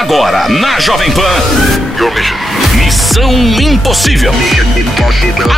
Agora, na Jovem Pan. Missão Impossível.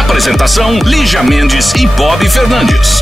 Apresentação: Lígia Mendes e Bob Fernandes.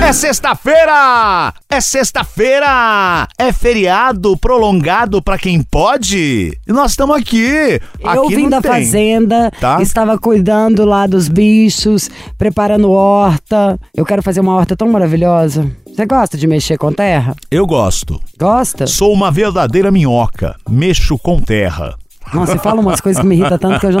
É sexta-feira! É sexta-feira! É feriado prolongado pra quem pode? E nós estamos aqui. Eu aqui vim não da tem. fazenda, Tá. estava cuidando lá dos bichos, preparando horta. Eu quero fazer uma horta tão maravilhosa. Você gosta de mexer com terra? Eu gosto. Gosta? Sou uma verdadeira minhoca. Mexo com terra. Nossa, você fala umas coisas que me irritam tanto que eu já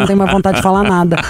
não tenho mais vontade de falar nada.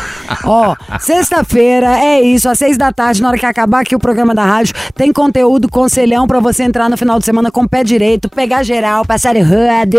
Ó, sexta-feira é isso, às seis da tarde, na hora que acabar aqui o programa da rádio, tem conteúdo conselhão pra você entrar no final de semana com o pé direito, pegar geral, passar roda.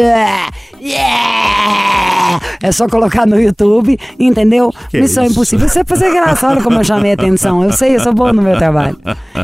Yeah! É só colocar no YouTube, entendeu? Que Missão isso? Impossível. Você fazer graça, olha como eu chamei a atenção. Eu sei, eu sou bom no meu trabalho.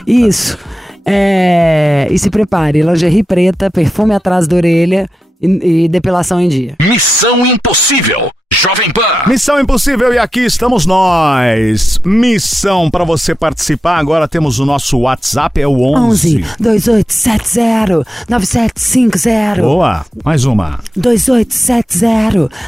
Isso. É, e se prepare, lingerie preta, perfume atrás da orelha e- e depilação em dia. Missão Impossível. Jovem Pan. Missão Impossível e aqui estamos nós. Missão para você participar. Agora temos o nosso WhatsApp, é o 11. 11 2870 9750 Boa, mais uma. 2870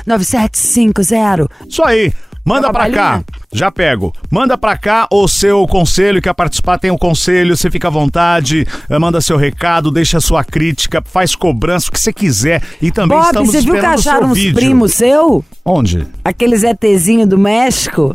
9750 Isso aí. Manda pra cá. Já pego. Manda pra cá o seu conselho. Quer participar? Tem um conselho. Você fica à vontade. eh, Manda seu recado. Deixa sua crítica. Faz cobrança. O que você quiser. E também Bob, estamos você viu que o acharam uns primos seu? Onde? Aqueles ETzinho do México?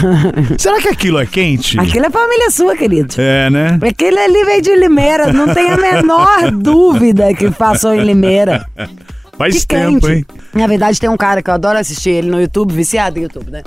Será que aquilo é quente? Aquilo é família sua, querido. É, né? Aquele ali veio de Limeira, não tem a menor dúvida que passou em Limeira. Faz Que tempo, quente. hein? Na verdade, tem um cara que eu adoro assistir ele no YouTube, viciado em YouTube, né?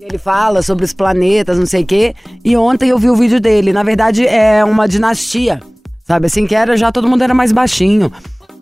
Ele fala sobre os planetas, não sei o quê. E ontem eu vi o vídeo dele. Na verdade, é uma dinastia. Sabe assim que era, já todo mundo era mais baixinho.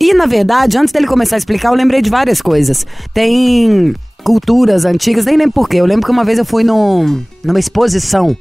E, na verdade, antes dele começar a explicar, eu lembrei de várias coisas. Tem culturas antigas, nem lembro porquê. Eu lembro que uma vez eu fui num, numa exposição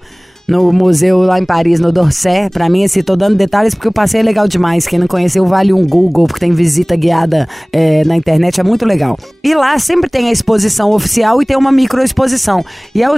no museu lá em Paris, no Dorset. Pra mim, assim, tô dando detalhes porque o passeio é legal demais. Quem não conheceu, vale um Google, porque tem visita guiada é, na internet, é muito legal. E lá sempre tem a exposição oficial e tem uma microexposição. E a,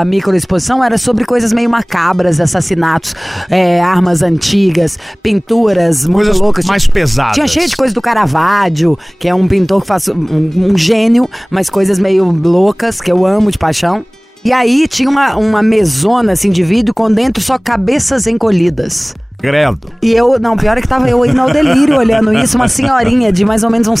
a, microexposição era sobre coisas meio macabras, assassinatos, é, armas antigas, pinturas muito Coisas loucas. mais pesadas. Tinha cheio de coisa do Caravaggio, que é um pintor que faz um, um gênio, mas coisas meio loucas, que eu amo de paixão. E aí tinha uma, uma mesona assim de vidro com dentro só cabeças encolhidas. Credo. E eu, não, pior é que tava eu indo ao delírio olhando isso, uma senhorinha de mais ou menos uns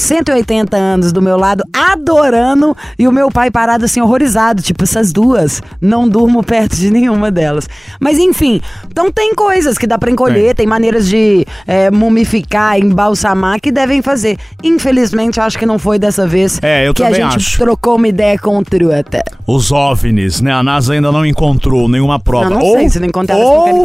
180 anos do meu lado, adorando, e o meu pai parado assim, horrorizado, tipo, essas duas, não durmo perto de nenhuma delas. Mas enfim, então tem coisas que dá pra encolher, tem, maneiras de é, mumificar, embalsamar que devem fazer. Infelizmente, acho que não foi dessa vez É, eu que a gente acho. trocou uma ideia com o Trueta. Os OVNIs, né? A NASA ainda não encontrou nenhuma prova. Não, não ou, sei, se não encontrar, eles não querem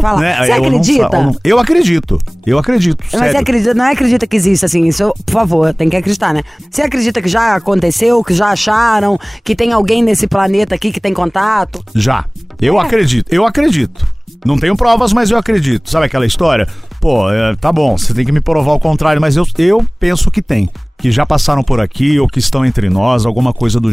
falar. né, Você acredita? Eu, acredito. Eu acredito. Mas você sério. acredita, não é acredita que existe assim, isso, por favor, tem que acreditar, né? Você acredita que já aconteceu, que já acharam, que tem alguém nesse planeta aqui que tem contato? Já. Eu É. acredito. Eu acredito. Não tenho provas, mas eu acredito. Sabe aquela história? Pô, é, tá bom, você tem que me provar o contrário, mas eu, eu penso que tem. Que já passaram por aqui ou que estão entre nós, alguma coisa do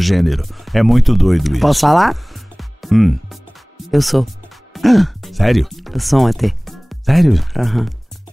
gênero. É muito doido isso. Posso falar? Hum. Eu sou. Sério? Eu sou um ET. Sério? Aham.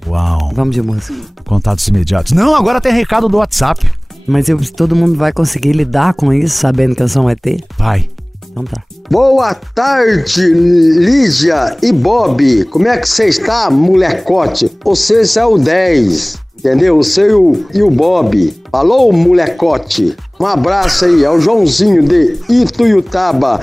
Uau. Vamos de música. Contatos imediatos. Não, agora tem recado do WhatsApp. Mas eu, todo mundo vai conseguir lidar com isso sabendo que eu sou um ET? Vai. Então tá. Boa tarde, Lígia e Bob. Como é que você está, molecote? Você é o 10, entendeu? Você e o, e o Bob. Falou, molecote? Um abraço aí, é o Joãozinho de Ituiutaba,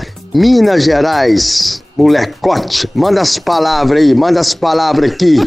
Minas Gerais. Molecote, manda as palavras aí, manda as palavras aqui.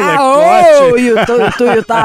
Ah, ô, YouTube,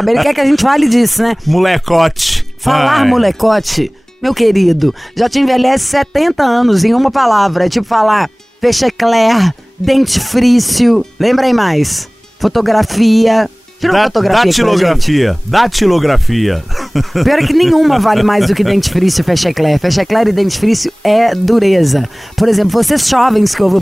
ele quer que a gente fale disso, né? Molecote. Falar Ai. molecote, meu querido, já te envelhece 70 anos em uma palavra. É tipo falar fechecler, dentifrício. Lembra aí mais? Fotografia. Tira uma Da- fotografia. Datilografia. Datilografia. Pior é que nenhuma vale mais do que dentifrício e fechecler. Fechecler e dentifrício é dureza. Por exemplo, vocês jovens que ouvem o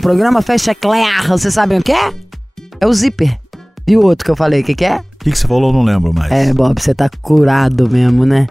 programa, fechecler, vocês sabem o que é? É o zíper. E o outro que eu falei, o que, que é? O que, que você falou? Eu não lembro mais. É, Bob, você tá curado mesmo, né?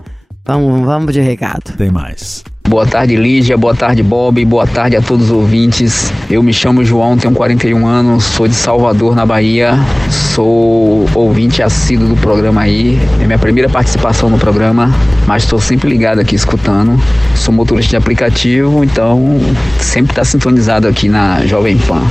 Vamos, vamos de recado. Tem mais. Boa tarde, Lígia. Boa tarde, Bob. Boa tarde a todos os ouvintes. Eu me chamo João, tenho 41 anos, sou de Salvador, na Bahia. Sou ouvinte assíduo do programa aí. É minha primeira participação no programa, mas estou sempre ligado aqui escutando. Sou motorista de aplicativo, então sempre está sintonizado aqui na Jovem Pan.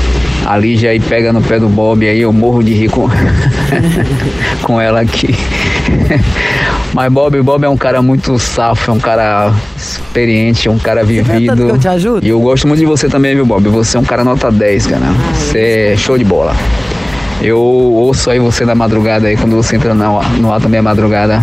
A Lígia aí pega no pé do Bob aí, eu morro de rir com, com ela aqui. Mas Bob, Bob é um cara muito safo, é um cara experiente, é um cara que vivido. eu te ajudo? E eu gosto muito de você também, viu, Bob? Você é um cara nota 10, cara. Você é show de bola. Eu ouço aí você na madrugada aí, quando você entra no, no ar também à madrugada.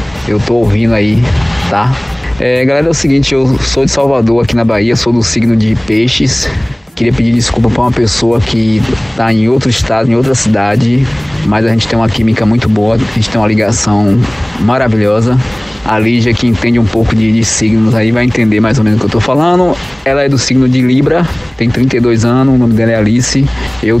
Eu tô ouvindo aí, tá? É, galera, é o seguinte, eu sou de Salvador, aqui na Bahia, sou do signo de peixes. Queria pedir desculpa para uma pessoa que tá em outro estado, em outra cidade, mas a gente tem uma química muito boa, a gente tem uma ligação maravilhosa. A Lígia, que entende um pouco de, de signos aí, vai entender mais ou menos o que eu tô falando. Ela é do signo de Libra, tem 32 anos, o nome dela é Alice. Eu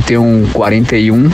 tenho 41,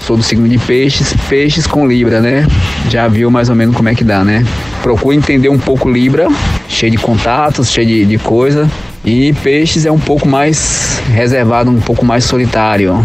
sou do signo de Peixes. Peixes com Libra, né? Já viu mais ou menos como é que dá, né? Procura entender um pouco Libra, cheio de contatos, cheio de, de coisa. E Peixes é um pouco mais reservado, um pouco mais solitário.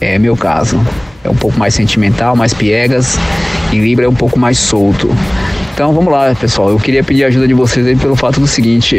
É meu caso. É um pouco mais sentimental, mais piegas. E Libra é um pouco mais solto. Então vamos lá, pessoal. Eu queria pedir a ajuda de vocês aí pelo fato do seguinte: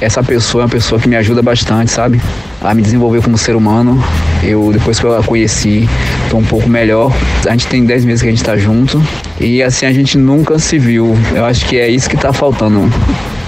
essa pessoa é uma pessoa que me ajuda bastante, sabe? A me desenvolver como ser humano. Eu, depois que eu a conheci, tô um pouco melhor. A gente tem 10 meses que a gente tá junto. E assim a gente nunca se viu. Eu acho que é isso que tá faltando.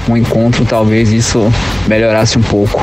Um encontro, talvez isso melhorasse um pouco.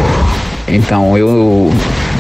Então eu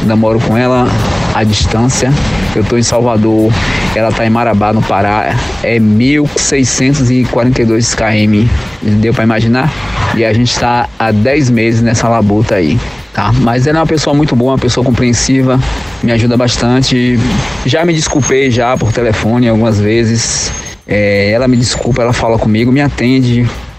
namoro com ela à distância. Eu tô em Salvador, ela tá em Marabá, no Pará. É 1642 km. Deu para imaginar? E a gente tá há 10 meses nessa labuta aí. Tá? Mas ela é uma pessoa muito boa, uma pessoa compreensiva, me ajuda bastante. Já me desculpei já por telefone algumas vezes. É, ela me desculpa, ela fala comigo, me atende,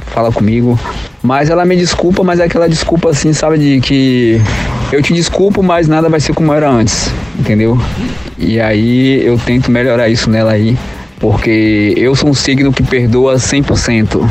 fala comigo. Mas ela me desculpa, mas é aquela desculpa assim, sabe, de que eu te desculpo, mas nada vai ser como era antes, entendeu? E aí eu tento melhorar isso nela aí, porque eu sou um signo que perdoa 100%.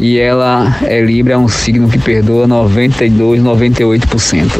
E ela é Libra, é um signo que perdoa 92, 98%.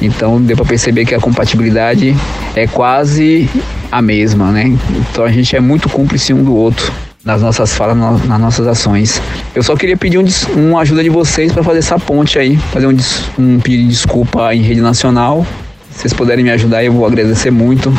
Então deu para perceber que a compatibilidade é quase a mesma, né? Então a gente é muito cúmplice um do outro nas nossas falas, na- nas nossas ações. Eu só queria pedir um, uma ajuda de vocês para fazer essa ponte aí, fazer um, um pedido de desculpa em rede nacional. Se vocês puderem me ajudar, eu vou agradecer muito.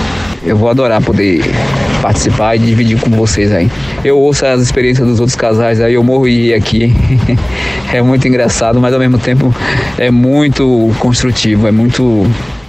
Eu vou adorar poder participar e dividir com vocês aí. Eu ouço as experiências dos outros casais aí, eu morro e aqui. é muito engraçado, mas ao mesmo tempo é muito construtivo, é muito.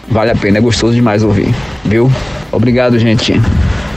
Vale a pena, é gostoso demais ouvir, viu? Obrigado, gente.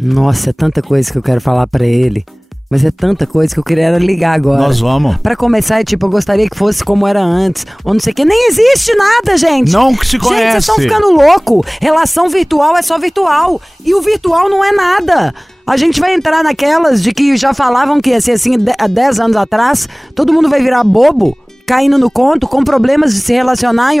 Nossa, é tanta coisa que eu quero falar pra ele. Mas é tanta coisa que eu queria ligar agora. Nós vamos. Pra começar, é tipo, eu gostaria que fosse como era antes. Ou não sei o que. Nem existe nada, gente. Não que se Gente, vocês conhece. estão ficando louco. Relação virtual é só virtual. E o virtual não é nada. A gente vai entrar naquelas de que já falavam que ia ser assim há 10 anos atrás. Todo mundo vai virar bobo. Caindo no conto, com problemas de se relacionar, em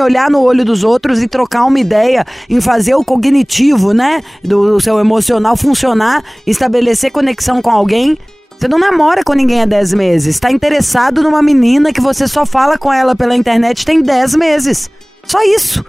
olhar no olho dos outros e trocar uma ideia, em fazer o cognitivo, né? Do, do seu emocional funcionar, estabelecer conexão com alguém. Você não namora com ninguém há 10 meses. Tá interessado numa menina que você só fala com ela pela internet tem 10 meses. Só isso.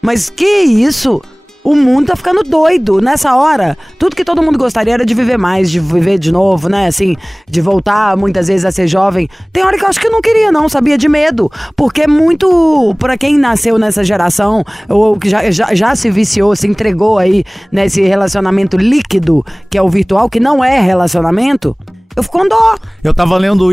Mas que isso? O mundo tá ficando doido nessa hora. Tudo que todo mundo gostaria era de viver mais, de viver de novo, né? Assim, de voltar muitas vezes a ser jovem. Tem hora que eu acho que eu não queria, não, sabia? De medo. Porque é muito. Pra quem nasceu nessa geração, ou que já, já, já se viciou, se entregou aí nesse relacionamento líquido, que é o virtual, que não é relacionamento, eu fico com dó. Eu tava lendo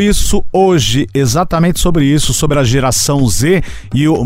isso hoje, exatamente sobre isso, sobre a geração Z e o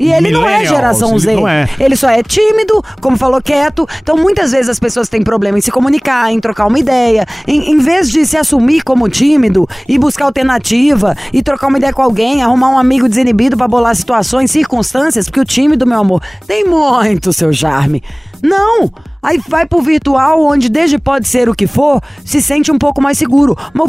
E ele não é geração Ele Z. Não é. Ele só é tímido, como falou, quieto. Então, muitas vezes as pessoas têm problema em se comunicar, em trocar uma ideia. Em, em vez de se assumir como tímido e buscar alternativa e trocar uma ideia com alguém, arrumar um amigo desinibido pra bolar situações, circunstâncias, porque o tímido, meu amor, tem muito seu charme. Não! Aí vai pro virtual, onde desde pode ser o que for, se sente um pouco mais seguro. Mas o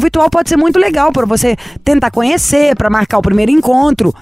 virtual pode ser muito legal pra você tentar conhecer, pra marcar o primeiro encontro.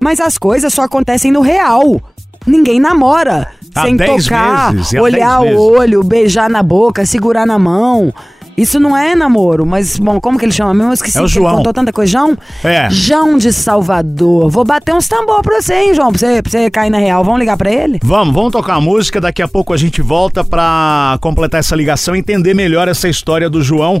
Mas as coisas só acontecem no real. Ninguém namora Há sem 10 tocar, meses, olhar 10 o olho, beijar na boca, segurar na mão. Isso não é namoro, mas, bom, como que ele chama mesmo? Eu esqueci. É o que ele João. contou tanta coisa. João? É. João de Salvador. Vou bater uns tambor pra você, hein, João? Pra você, pra você cair na real. Vamos ligar pra ele? Vamos, vamos tocar a música, daqui a pouco a gente volta pra completar essa ligação e entender melhor essa história do João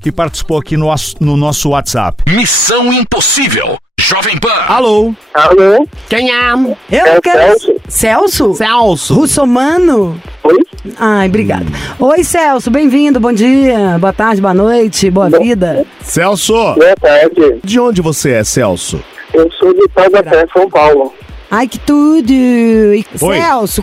que participou aqui no, no nosso WhatsApp. Missão Impossível. Jovem Pan. Alô? Alô? Quem é? Eu É quero. Celso. Celso? Celso. Russomano? Oi? Ai, obrigada. Oi, Celso, bem-vindo, bom dia, boa tarde, boa noite, boa vida. Celso, Boa tarde. de onde você é, Celso? Eu sou de Taubaté, São Paulo. Ai, que tudo! E. Celso,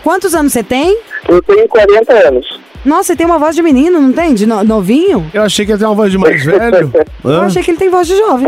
quantos anos você tem? Eu tenho 40 anos. Nossa, você tem uma voz de menino, não tem? De no- novinho? Eu achei que ia ter uma voz de mais velho. Eu achei que ele tem voz de jovem.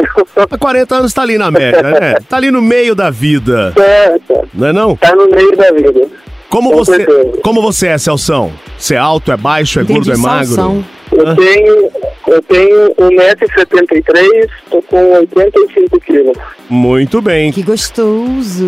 Há 40 anos tá ali na média, né? Tá ali no meio da vida, Certo. não é não? Tá no meio da vida. Como Com você, certeza. como você é, Celção? Você é alto, é baixo, é Entendi, gordo, é magro? Eu tenho, eu tenho 1,73m, tô com 85 quilos. Muito bem. Que gostoso.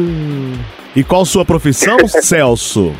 E qual sua profissão, Celso?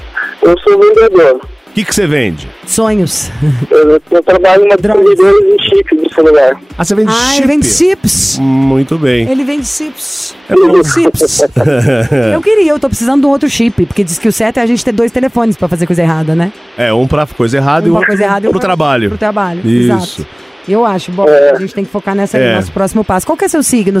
Eu sou vendedor. O que que você vende? Sonhos. Eu, eu trabalho na distribuidora de chip de celular. Ah, você vende Ah, chip? ele vende chips. Muito bem. Ele vende chips. É bom. Chips. eu queria, eu tô precisando de um outro chip, porque diz que o certo é a gente ter dois telefones pra fazer coisa errada, né? É, um pra coisa errada e Um pra coisa errada e um pro pra- trabalho. Pro trabalho, Isso. exato. Eu acho, bom, a gente tem que focar nessa aí, É. nosso próximo passo. Qual que é seu signo,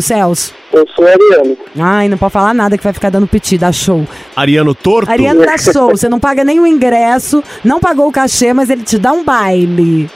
Celso? Eu sou ariano. Ai, não pode falar nada que vai ficar dando piti, dá show. Ariano Torto? Ariano dá show, você não paga nem o ingresso, não pagou o cachê, mas ele te dá um baile.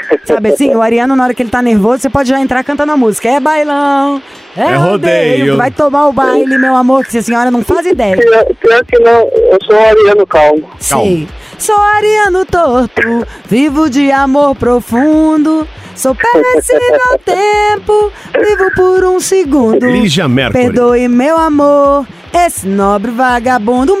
Sabe assim, o Ariano, na hora que ele tá nervoso, você pode já entrar cantando a música. É bailão, é, É rodeio. rodeio. Vai tomar o baile, meu amor, que a senhora não faz ideia. Pior, pior que não, eu sou ariano calmo. Sei. Sou ariano torto, vivo de amor profundo. Sou perecível ao tempo, vivo por um segundo. Lígia Mercury. Perdoe meu amor, esse nobre vagabundo. Um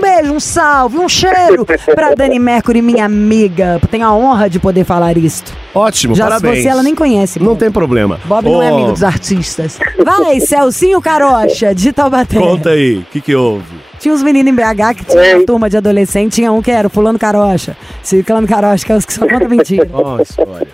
beijo, um salve, um cheiro pra Dani Mercury, minha amiga. Tenho a honra de poder falar isto. Ótimo, Já parabéns. se você, ela nem conhece. Não Bob. tem problema. Bob não é amigo dos artistas. Vai, Celcinho Carocha, de Taubaté. Conta aí, o que que houve? Tinha uns meninos em BH que tinha uma turma de adolescente, tinha um que era o fulano carocha, ciclano carocha, que é os que só contam mentira. Ó, história.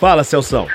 Fala, Celção.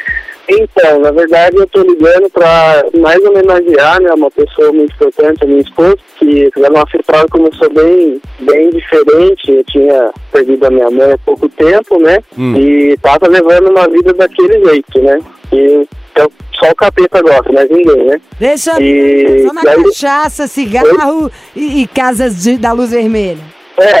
Então, na verdade, eu tô ligando pra mais homenagear, né, uma pessoa muito importante, a minha esposa, que ela uma afetada começou bem, bem diferente. Eu tinha perdido a minha mãe há pouco tempo, né, e tava levando uma vida daquele jeito, né, e então, só o capeta gosta, mas ninguém, né. Deixa E só na daí- cachaça, cigarro e, e casas de- da luz vermelha. É,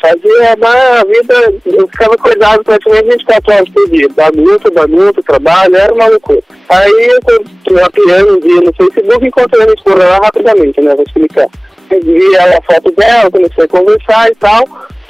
fazia uma vida, eu ficava acordado praticamente 24 horas por dia. Bagunça, bagunça, trabalho, era uma loucura. Aí eu mapeando um dia no Facebook, encontrei a minha esposa lá rapidamente, né? Vou explicar. Vi a foto dela, comecei a conversar e tal.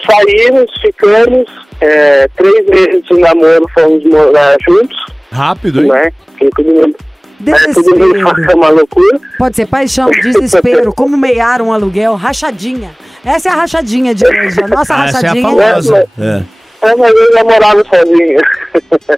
Saímos, ficamos, é, três meses de namoro, fomos morar juntos, Rápido, hein? né? Porque todo mundo, é, é Desespero. uma loucura. Pode ser paixão, desespero, como meiar um aluguel, rachadinha. Essa é a rachadinha de hoje, a nossa Ah, essa é a rachadinha. famosa. É. É, mas eu namorava sozinho.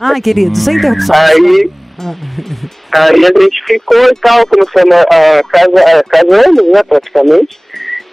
Ai, querido, sem interrupção. Aí, aí a gente ficou e tal, começamos a, casa, a casamos, né, praticamente.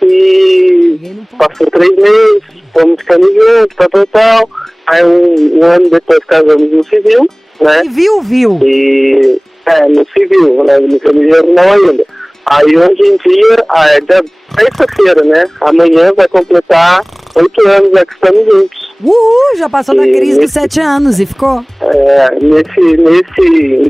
E passou três meses, fomos ficando juntos, tal, tal, tal. Aí um, um ano depois casamos no civil, né? E viu, viu. E é, no civil, né? No religioso não ainda. Aí hoje em dia, ah, é da terça-feira, né? Amanhã vai completar oito anos né, que estamos juntos. Uhul, já passou da E crise dos nesse- sete anos e ficou. É, nesse, nesse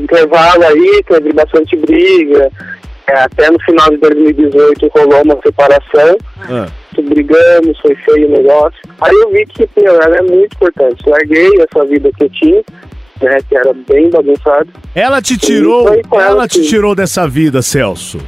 intervalo aí teve bastante briga. É, até no final de 2018 rolou uma separação. Ah. Brigamos, foi feio o negócio. Aí eu vi que meu, ela é muito importante. Larguei essa vida que eu tinha, né, que era bem bagunçada. Ela te tirou, ela, ela te tirou dessa vida, Celso.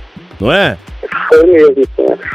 Não é? Foi mesmo,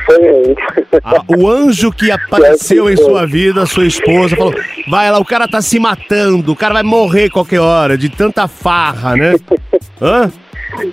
foi mesmo. A- o anjo que apareceu em sua vida, sua esposa, falou: vai lá, o cara tá se matando, o cara vai morrer qualquer hora, de tanta farra, né? Hã?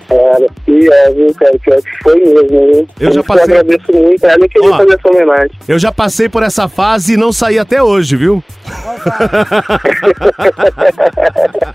Cara, e é, viu, cara, pior que foi mesmo, viu? Eu já que passei- Eu agradeço muito ela queria Ó. fazer essa homenagem. Eu já passei por essa fase e não saí até hoje, viu?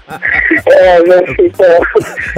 É, né, então,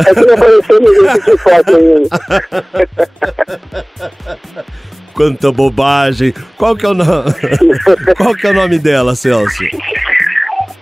é que não apareceu no jeito de foto ainda. Quanta bobagem. Qual que é o nome? Qual que é o nome dela, Celso?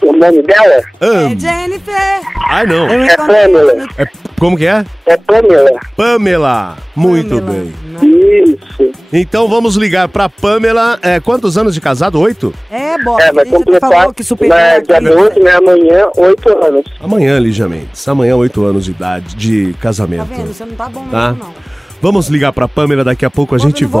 O nome dela É Jennifer. Ai, não. Eu é Pamela. É, como que é? é Pamela. Pamela. Muito Pamela. bem. Isso. Então vamos ligar pra Pamela. É, quantos anos de casado? Oito? É, Bob. É, vai completar que superou né, a dia crise. 12, né? Amanhã, 8 anos. Amanhã, Lígia Mendes. Amanhã, oito anos de idade, de Tá casamento. vendo? Você não tá bom Tá. mesmo, não. Vamos ligar pra Pamela, daqui a pouco a gente eu não vou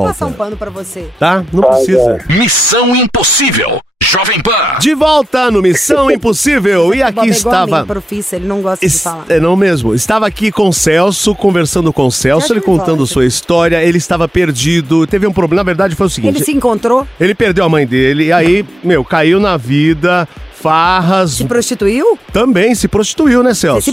volta. passar um pano pra você. Tá? Não Tá, precisa. Missão Impossível. Jovem Pan. De volta no Missão Impossível. E aqui estava. profissa, ele não gosta de falar. É, não mesmo. Estava aqui com o Celso, conversando com o Celso, ele contando fala sua história. Ele estava perdido, teve um problema. Na verdade, foi o seguinte: Ele se encontrou, ele perdeu a mãe dele, e aí, meu, caiu na vida, farras. se prostituiu? Também se prostituiu, né, Você Celso? se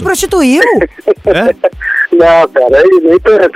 prostituiu? É? Não, cara, aí nem tanto.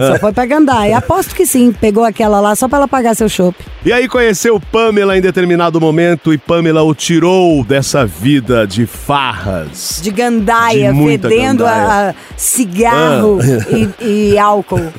Ah, só foi pra Gandai. Aposto que sim, pegou aquela lá só pra ela pagar seu chopp. E aí conheceu Pamela em determinado momento e Pamela o tirou dessa vida de farras. De gandaia, De muita fedendo gandaia. a cigarro Ah. e, e álcool.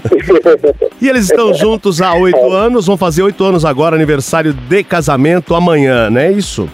E eles estão juntos há oito anos, vão fazer oito anos agora, aniversário de casamento amanhã, não é isso?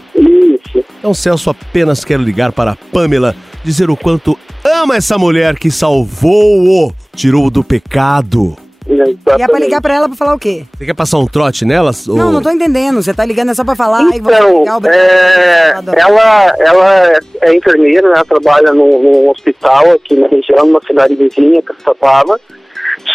Então Celso apenas quer ligar para a Pamela, dizer o quanto ama essa mulher que salvou-o, tirou-o do pecado. E é pra ligar pra ela pra falar o quê? Você quer passar um trote nela? Não, Ô, não tô entendendo. Você tá ligando é só pra falar. Então, ligar o é, ela, ela é enfermeira, né? Ela trabalha num, num hospital aqui na região, numa cidade vizinha, Caçapava.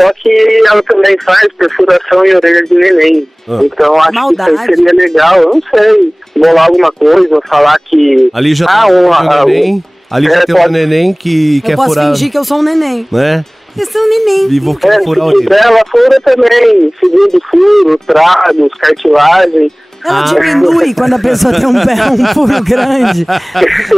Só que ela também faz perfuração em orelha de neném. Ah. Então acho Maldade. que seria legal. Eu não sei. Bolar alguma coisa, falar que. Ali já ah, tem um, um ah, neném, ali já é, tem um pode- neném que Eu quer posso furar, fingir que eu sou um neném. né? Eu sou um neném. E vou É, furar quiser, ela fura também. Segundo furo, tragos, cartilagem. Ela Ah. diminui quando a pessoa tem um pé, um furo grande.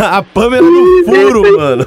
a Pamela no furo, mano.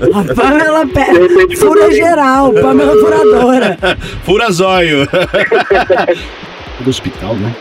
A Pamela pé, fura- geral, Pamela furadora. Fura zóio. Do hospital, né?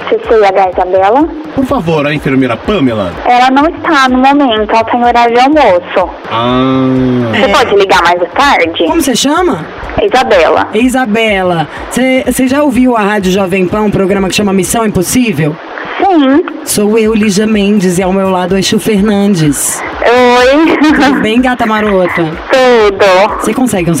CCH Isabela. Por favor, a enfermeira Pamela. Ela não está no momento, ela está em horário de almoço. Ah. Você pode ligar mais tarde? Como você chama? Isabela. Isabela, você já ouviu a Rádio Jovem Pan, um programa que chama Missão Impossível? Sim. Sou eu, Lígia Mendes, e ao meu lado é Chu Fernandes. Oi. Tudo bem, gata marota? Tudo. Você consegue uns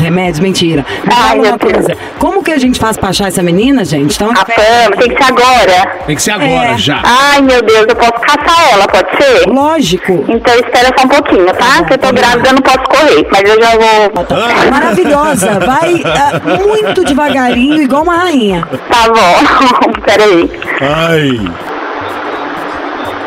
remédios? Mentira. Me Ai, fala uma Deus. coisa. Como que a gente faz pra achar essa menina, gente? Então, A Pam, tem que ser agora. Tem que ser agora, É. já. Ai, meu Deus, eu posso caçar ela, pode ser? lógico. Então espera só um pouquinho, tá? Que eu tô grávida, eu não posso correr, mas eu já vou... Maravilhosa. Vai ah, muito devagarinho, igual uma rainha. Tá bom. Peraí. Ai.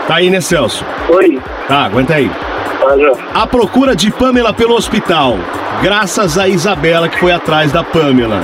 Tá aí, né, Celso? Oi. Tá, aguenta aí. A procura de Pamela pelo hospital. Graças a Isabela que foi atrás da Pamela.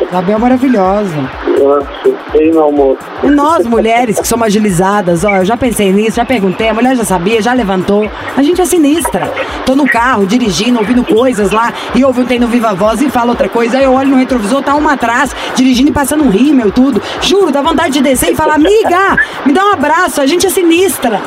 Isabel maravilhosa. Nossa, tem meu amor. E nós, mulheres que somos agilizadas, ó, eu já pensei nisso, já perguntei, a mulher já sabia, já levantou. A gente é sinistra. Tô no carro, dirigindo, ouvindo coisas lá, e ouve um tem no Viva Voz e fala outra coisa. Aí eu olho no retrovisor, tá uma atrás, dirigindo e passando um rímel, tudo. Juro, dá vontade de descer e falar, amiga, me dá um abraço, a gente é sinistra.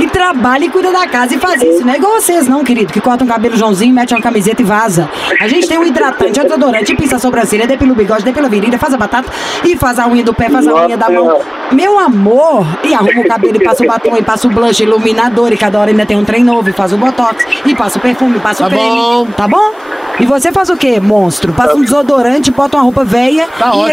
E trabalha e cuida da casa e faz isso. Não é igual vocês, não, querido, que corta um cabelo Joãozinho, mete uma camiseta e vaza. A gente tem um hidratante, desodorante, pinça a sobrancelha, depila o bigode, depila a virilha, faz a batata e faz a unha do pé, faz a unha da mão. Meu amor! E arruma o cabelo, e passa o batom, e passa o blush, iluminador, e cada hora ainda tem um trem novo, e faz o botox, e passa o perfume, e passa Tá o creme. bom. Tá bom? E você faz o quê, monstro? Passa um desodorante, bota uma roupa velha Tá e ótimo.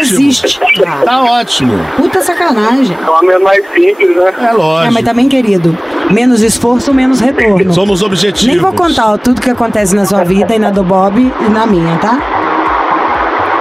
existe. Ah, Tá ótimo. puta sacanagem. O homem é mais simples, né? É É, lógico. mas também, querido, menos esforço, menos retorno. Somos objetivos. Nem vou contar ó, tudo que acontece na sua vida e na do Bob e na minha, tá?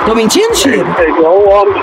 Tô mentindo, Chiro? É igual o homem.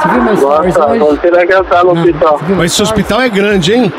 Você viu meus stories hoje? que entrar no hospital. Mas esse hospital é grande, hein?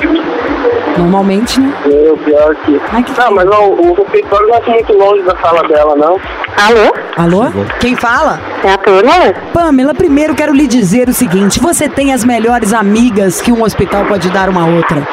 Normalmente, né? Meu, pior que... Ai, que Não, mas não, o hospital não é muito longe da sala dela, não. Alô? Alô? Quem fala? É a Pamela? Pamela, primeiro quero lhe dizer o seguinte: você tem as melhores amigas que um hospital pode dar uma outra.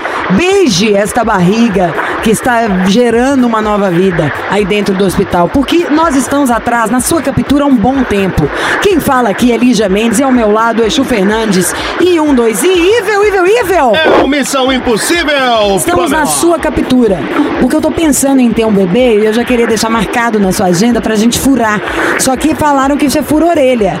Beije esta barriga que está gerando uma nova vida aí dentro do hospital, porque nós estamos atrás na sua captura há um bom tempo. Quem fala aqui é Lígia Mendes e ao meu lado é Chu Fernandes. E um, dois, e Ivel, Ivel, Ivel! É o Missão Impossível! Estamos na sua captura. Porque eu tô pensando em ter um bebê e eu já queria deixar marcado na sua agenda pra gente furar. Só que falaram que você fura a orelha.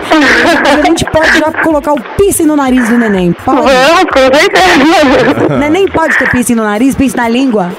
A gente pode já colocar o piercing no nariz do neném. Pode? Vamos, com certeza. Neném pode ter piercing no nariz, piercing na língua?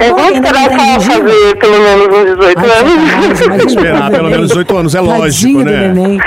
Eu vou esperar gengiva. fazer pelo menos uns 18 Ai, anos. imagina Esperar pelo menos 8 anos, é lógico, Tadinho do né?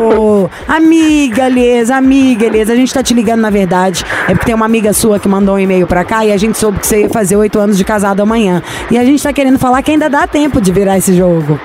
Ô, amiga Elisa, amiga Elisa, a gente tá te ligando na verdade. É porque tem uma amiga sua que mandou um e-mail pra cá e a gente soube que você ia fazer oito anos de casado amanhã. E a gente tá querendo falar que ainda dá tempo de virar esse jogo.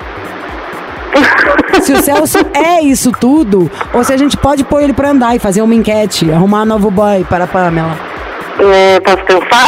Se o Celso é isso tudo, ou se a gente pode pôr ele pra andar e fazer uma enquete, arrumar um novo boy para a Pamela. É, posso pensar?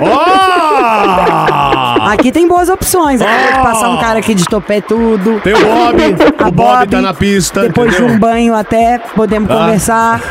Ó! Aqui tem boas opções. né? Pode passar um cara aqui de topé tudo. Tem o Bob, o Bob tá na pista, Depois entendeu? de um banho até, podemos Ah. conversar.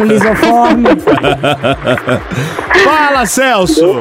Um lisoforme. Fala, Celso!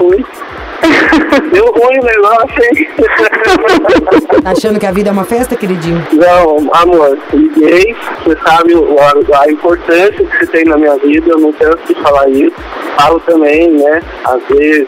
Deu ruim o negócio, hein? Tá achando que a vida é uma festa, queridinho? Não, amor, liguei. Você sabe a, a importância que você tem na minha vida. Eu não canso de falar isso. Falo também, né? Às vezes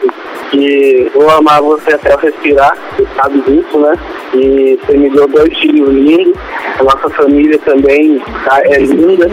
que vou amar você até eu respirar. Você sabe disso, né? E você me deu dois filhos lindos. A nossa família também tá, é linda.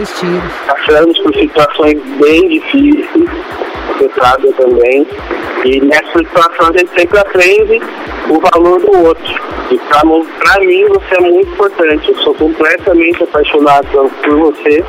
Passamos por situações bem difíceis. Você sabe também. E nessa situação a gente sempre aprende o valor do outro. E pra mim você é muito importante. Eu sou completamente apaixonado por, você.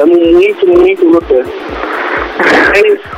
Amo muito, muito você. É isso.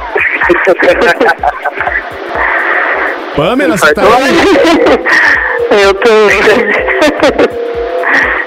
Pamela, você tá aí? Eu tô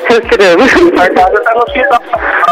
respirando. Fartada tá no hospital.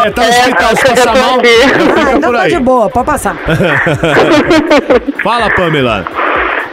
É, tá no hospital, se passar tô mal, Ah, então tá de boa, pode passar. Fala, Pamela.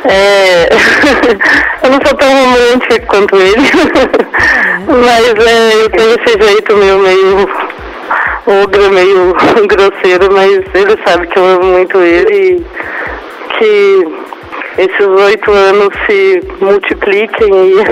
É, eu não sou tão romântica quanto ele, mas é, eu tenho esse jeito meu meio ogro, meio grosseiro, mas ele sabe que eu amo muito ele e que esses oito anos se multipliquem e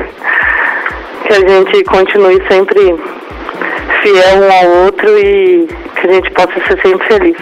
que a gente continue sempre fiel um ao outro e que a gente possa ser sempre feliz.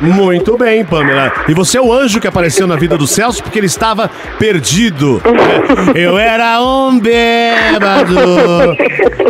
Muito bem, Pamela. E você é o anjo que apareceu na vida do Celso porque ele estava perdido. Eu era um bêbado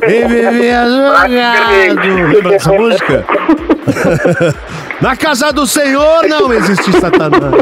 e vivia jogado. Lembra dessa música? Na casa do Senhor não existe Satanás.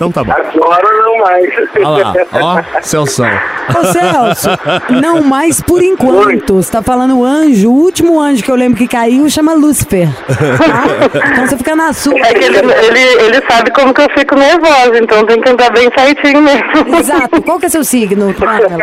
Então tá bom. Agora não mais. Olha lá, ó, Celso. Ô Celso, não mais por enquanto. Você tá falando anjo. O último anjo que eu lembro que caiu chama Lúcifer. Tá? Então você fica na sua. É que ele, ele, ele sabe como que eu fico nervosa, então tem que andar bem certinho mesmo. Exato. Qual que é seu signo, Pamela?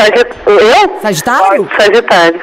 Sagit... Eu? Sagitário? Sagitário.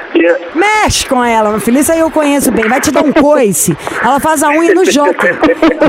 Mexe com ela, meu filho. Isso aí eu conheço bem. Vai te dar um coice. Ela faz a unha no jockey.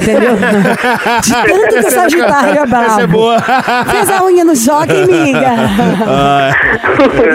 Entendeu? De tanto que o Sagitário é bravo. Essa é boa. Fez a unha no jockey, amiga.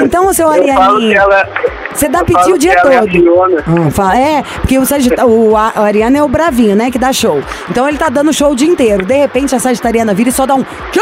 Então, seu Eu falo que Arianinho, ela. você dá piti o dia É todo. Hum, fala- é, porque o, Sagita- o, a- o Ariano é o bravinho, né? Que dá show. Então ele tá dando show o dia inteiro. De repente a Sagitariana vira e só dá um. Quê?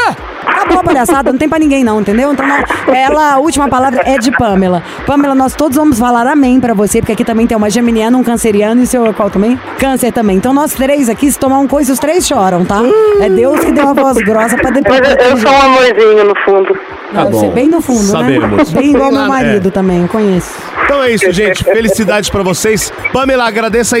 Acabou a palhaçada, não tem pra ninguém, não, entendeu? Então não- ela, a última palavra é de Pamela. Pamela, nós todos vamos falar amém pra você, porque aqui também tem uma geminiana, um canceriano e seu qual também? Câncer também. Então nós três aqui, se tomar um coice, os três choram, tá? É Deus que deu a voz grossa pra depois. Mas eu, eu sou um amorzinho no fundo. Não, Tá bom. bem no fundo, Sabemos. né? Bem igual meu marido também, eu conheço. Então é isso, gente. Felicidades pra vocês. Pamela, agradeça a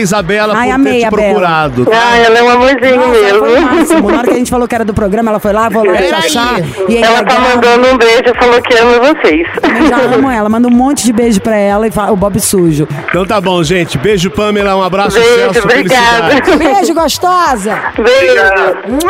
Isabela Ai, por amei ter te procurado. tá? Ah, ela é um foi o mesmo. Na hora que a gente falou que era do programa, ela foi lá, vou lá, chachá. E aí, Ela tá mandando um beijo e falou que ama vocês. Eu já amo ela, manda um monte de beijo pra ela e fala, o Bob sujo. Então tá bom, gente. Beijo, Pamela. Um abraço, Beijo, Celso. obrigada. Felicidades. Beijo, gostosa! Beijo.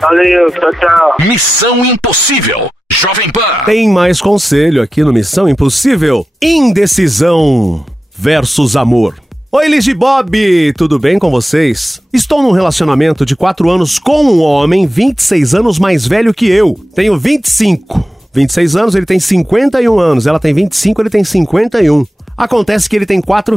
Valeu, tchau, tchau. Missão Impossível. Jovem Pan. Tem mais conselho aqui no Missão Impossível. Indecisão versus amor. Oi, Liz Bob, tudo bem com vocês? Estou num relacionamento de 4 anos com um homem 26 anos mais velho que eu. Tenho 25. 26 anos, ele tem 51 anos. Ela tem 25, ele tem 51. Acontece que ele tem quatro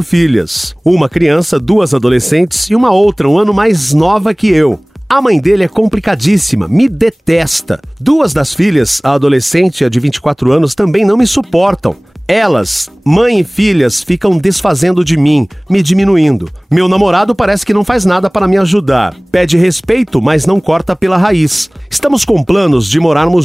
filhas: uma criança, duas adolescentes e uma outra, um ano mais nova que eu. A mãe dele é complicadíssima, me detesta. Duas das filhas, a adolescente e a de 24 anos, também não me suportam. Elas, mãe e filhas, ficam desfazendo de mim, me diminuindo. Meu namorado parece que não faz nada para me ajudar. Pede respeito, mas não corta pela raiz. Estamos com planos de morarmos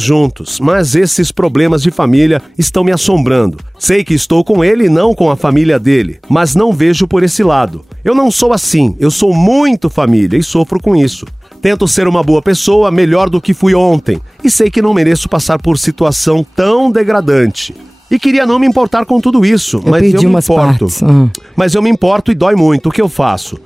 juntos, mas esses problemas de família estão me assombrando. Sei que estou com ele e não com a família dele, mas não vejo por esse lado. Eu não sou assim, eu sou muito família e sofro com isso. Tento ser uma boa pessoa, melhor do que fui ontem, e sei que não mereço passar por situação tão degradante. E queria não me importar com tudo isso, mas perdi eu me importo. Ah. Mas eu me importo e dói muito. O que eu faço?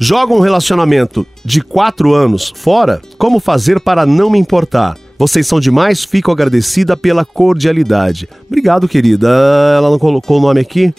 Jogo um relacionamento de quatro anos fora? Como fazer para não me importar? Vocês são demais, fico agradecida pela cordialidade. Obrigado, querida. Ela não colocou o nome aqui?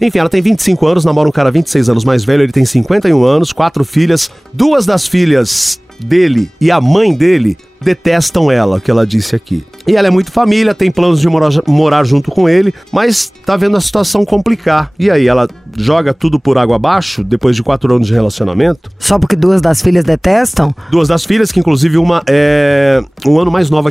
Enfim, ela tem 25 anos, namora um cara 26 anos mais velho, ele tem 51 anos, quatro filhas. Duas das filhas dele e a mãe dele detestam ela, que ela disse aqui. E ela é muito família, tem planos de morar, morar junto com ele, mas tá vendo a situação complicar. E aí, ela joga tudo por água abaixo, depois de quatro anos de relacionamento? Só porque duas das filhas detestam? Duas das filhas, que inclusive uma é um ano mais nova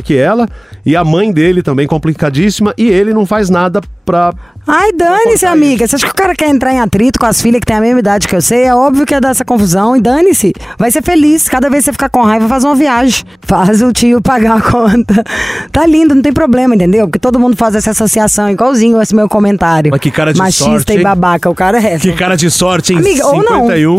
que ela, e a mãe dele também complicadíssima, e ele não faz nada pra. Ai, dane-se, amiga. Você acha que o cara quer entrar em atrito com as filhas que têm a mesma idade que eu sei? É óbvio que ia dar essa confusão. E dane-se. Vai ser feliz. Cada vez que você ficar com raiva, faz uma viagem. Faz o tio pagar a conta. Tá lindo, não tem problema, entendeu? Porque todo mundo faz essa associação, igualzinho esse meu comentário. Mas que cara de Machista sorte, e hein? babaca. O cara é. Que cara de sorte, hein? Amiga, ou não. 51.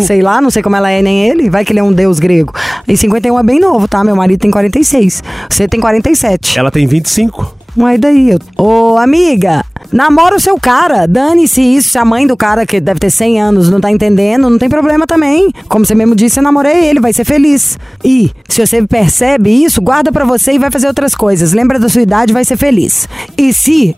Sei lá, não sei como ela é nem ele. Vai que ele é um deus grego. E 51 é bem novo, tá? Meu marido tem 46. Você tem 47. Ela tem 25. Mas daí, eu... ô amiga, namora o seu cara, dane-se isso, se a mãe do cara, que deve ter 100 anos, não tá entendendo, não tem problema também. Como você mesmo disse, eu namorei ele, vai ser feliz. E, se você percebe isso, guarda pra você e vai fazer outras coisas. Lembra da sua idade, vai ser feliz. E se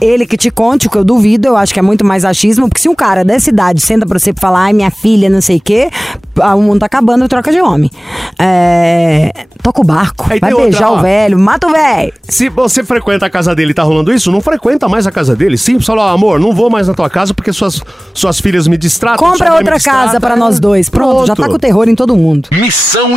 ele que te conte, o que eu duvido, eu acho que é muito mais achismo, porque se um cara dessa idade senta pra você pra falar, ai, minha filha, não sei o quê, o mundo tá acabando, troca de homem. É... Toca o barco, Aí vai outra, beijar ó. o velho, mata o velho. Se você frequenta a casa dele e tá rolando isso, não frequenta mais a casa dele. Sim, fala, ó, amor, não vou mais na tua casa porque suas, suas filhas me distratam. Compra outra distrata. casa pra nós dois. Pronto, já tá com terror em todo mundo. Missão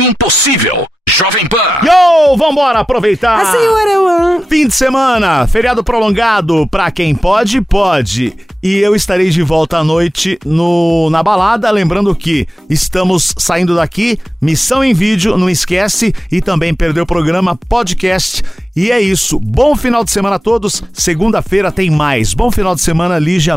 Impossível. Jovem Pan. Yo, vambora aproveitar. A senhora eu amo. Fim de semana, feriado prolongado, pra quem pode, pode. E eu estarei de volta à noite no, na balada, lembrando que estamos saindo daqui, missão em vídeo, não esquece, e também perdeu o programa podcast. E é isso, bom final de semana a todos, segunda-feira tem mais. Bom final de semana, Lígia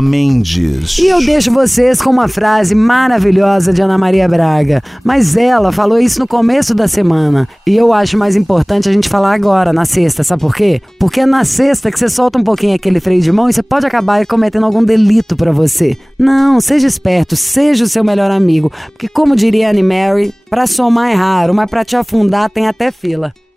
Mendes. E eu deixo vocês com uma frase maravilhosa de Ana Maria Braga. Mas ela falou isso no começo da semana. E eu acho mais importante a gente falar agora, na sexta. Sabe por quê? Porque é na sexta que você solta um pouquinho aquele freio de mão e você pode acabar cometendo algum delito pra você. Não, seja esperto, seja o seu melhor amigo. Porque, como diria Annie Mary, pra somar é raro, mas pra te afundar tem até fila.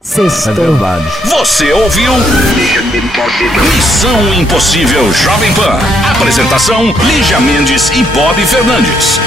Sextou. verdade. Você ouviu? Missão Impossível Jovem Pan. Apresentação: Lígia Mendes e Bob Fernandes.